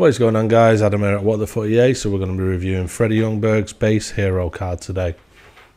What is going on guys, Adam here at What the FUT EA, so we're going to be reviewing Freddie Ljungberg's base hero card today.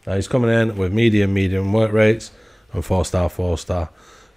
Now he's coming in with medium, medium work rates and 4 star, 4 star.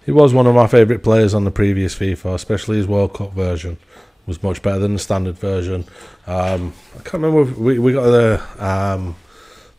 He was one of my favourite players on the previous FIFA, especially his World Cup version. Was much better than the standard version. Um, I can't remember, we, we got the um,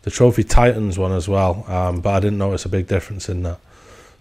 the Trophy Titans one as well, um, but I didn't notice a big difference in that.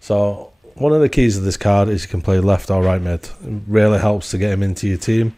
So one of the keys of this card is you can play left or right mid. It really helps to get him into your team.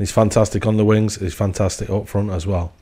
He's fantastic on the wings. He's fantastic up front as well.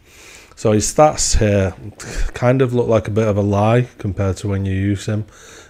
So his stats here kind of look like a bit of a lie compared to when you use him.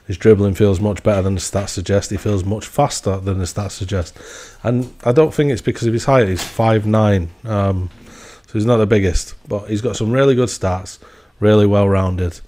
His dribbling feels much better than the stats suggest. He feels much faster than the stats suggest. And I don't think it's because of his height. He's 5'9". Um, so he's not the biggest. But he's got some really good stats. Really well rounded.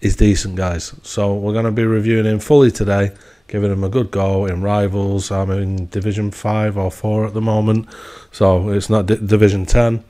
He's decent, guys. So we're going to be reviewing him fully today giving him a good go in rivals. I'm in Division 5 or 4 at the moment, so it's not D Division 10.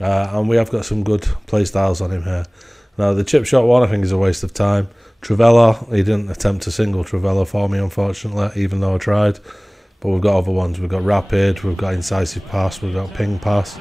Uh, and we have got some good play styles on him here. Now, the chip shot one, I think, is a waste of time. Trivela, he didn't attempt a single Trivela for me, unfortunately, even though I tried. But we've got other ones. We've got Rapid, we've got Incisive Pass, we've got Ping Pass.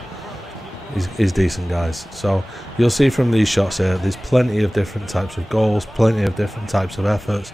He's, he's decent, guys. So you'll see from these shots here, there's plenty of different types of goals, plenty of different types of efforts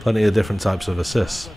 plenty of different types of assists.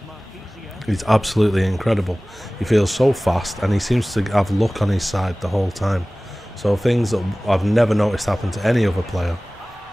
He's absolutely incredible. He feels so fast and he seems to have luck on his side the whole time. So things that I've never noticed happen to any other player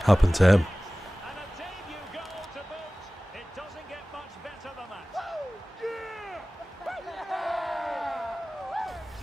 happen to him.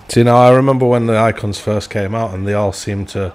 See now I remember when the icons first came out and they all seemed to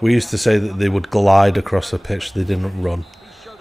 we used to say that they would glide across the pitch, they didn't run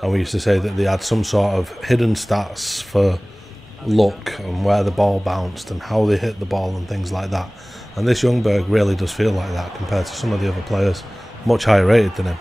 and we used to say that they had some sort of hidden stats for luck and where the ball bounced and how they hit the ball and things like that. And this Ljungberg really does feel like that compared to some of the other players, much higher rated than him.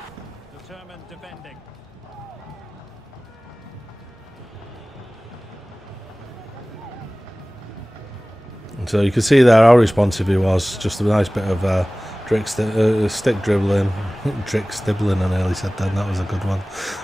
so you can see there how responsive he was, just a nice bit of uh, Drake st uh, stick dribbling, Drake stibbling. I nearly said that. That was a good one.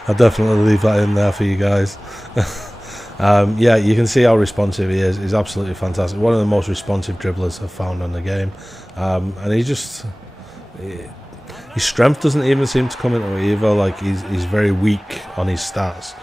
I'll definitely leave that in there for you guys. um, yeah, you can see how responsive he is. He's absolutely fantastic. One of the most responsive dribblers I've found on the game, um, and he just he, his strength doesn't even seem to come into it either. Like he's he's very weak on his stats.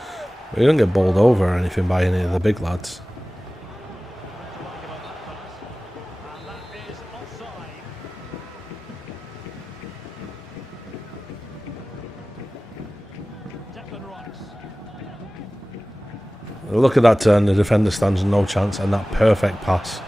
But he don't get bowled over or anything by any of the big lads. Look at that turn, the defender stands no chance, and that perfect pass.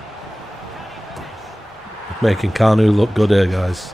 Making Kanu look good here, guys.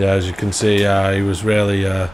Yeah, as you can see, uh, he was really uh,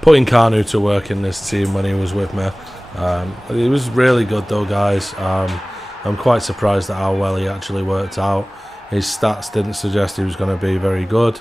putting Kanu to work in this team when he was with me. Um, he was really good though, guys. Um, I'm quite surprised at how well he actually worked out. His stats didn't suggest he was going to be very good.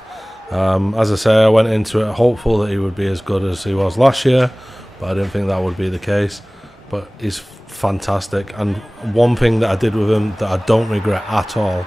Um, as I say, I went into it hopeful that he would be as good as he was last year, but I didn't think that would be the case. But he's fantastic, and one thing that I did with him that I don't regret at all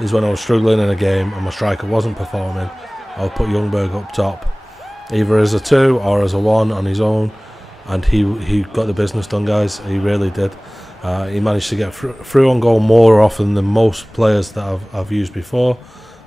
is when I was struggling in a game and my striker wasn't performing, I'll put Ljungberg up top, either as a two or as a one on his own, and he he got the business done, guys. He really did. Uh, he managed to get through on goal more often than most players that I've, I've used before.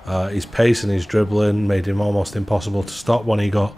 Uh, his pace and his dribbling made him almost impossible to stop when he got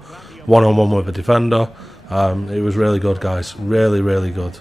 one on one with a defender. Um, it was really good, guys. Really, really good.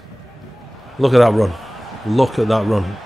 Look at that run. Look at that run.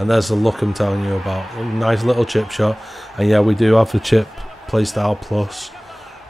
And there's the look I'm telling you about. Nice little chip shot. And yeah, we do have the chip playstyle plus.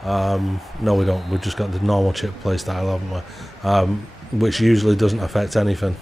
Um, no, we don't. We've just got the normal chip playstyle, haven't we? Um, which usually doesn't affect anything.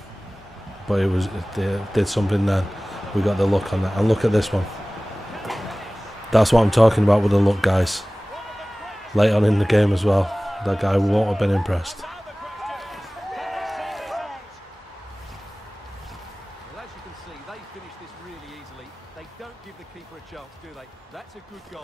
But it was it did something then. We got the look on that. And look at this one. That's what I'm talking about with the look, guys. Late on in the game as well. That guy won't have been impressed.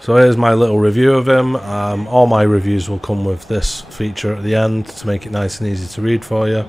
So here's my little review of him. Um, all my reviews will come with this feature at the end to make it nice and easy to read for you.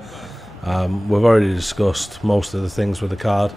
Um, we've already discussed most of the things with the card,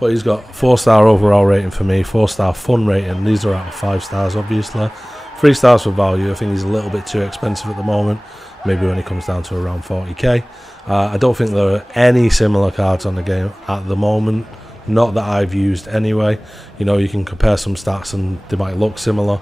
but he's got four star overall rating for me, four star fun rating. These are out of five stars, obviously. Three stars for value. I think he's a little bit too expensive at the moment. Maybe when he comes down to around 40k. Uh, I don't think there are any similar cards on the game at the moment. Not that I've used anyway. You know, you can compare some stats and they might look similar,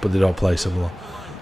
but they don't play similar.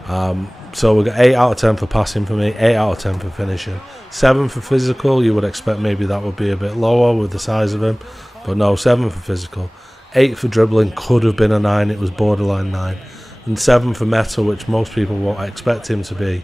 Um, so we've got 8 out of 10 for passing for me, 8 out of 10 for finishing. 7 for physical, you would expect maybe that would be a bit lower with the size of him, but no, 7 for physical. 8 for dribbling, could have been a 9, it was borderline 9. And 7 for meta, which most people won't expect him to be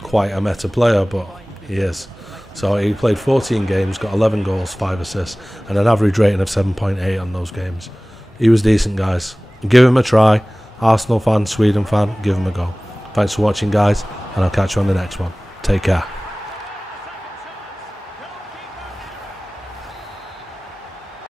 quite a meta player, but he is. So he played 14 games, got 11 goals, 5 assists, and an average rating of 7.8 on those games. He was decent, guys. Give him a try. Arsenal fan, Sweden fan, give him a go. Thanks for watching, guys, and I'll catch you on the next one. Take care.